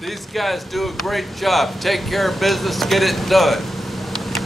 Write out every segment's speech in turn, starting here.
These guys do a great job. Take care of business, get it done.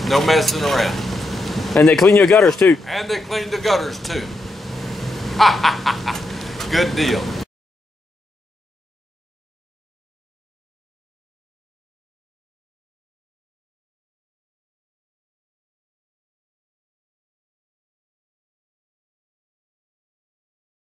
No messing around. And they clean your gutters too. And they clean the gutters too. Good deal.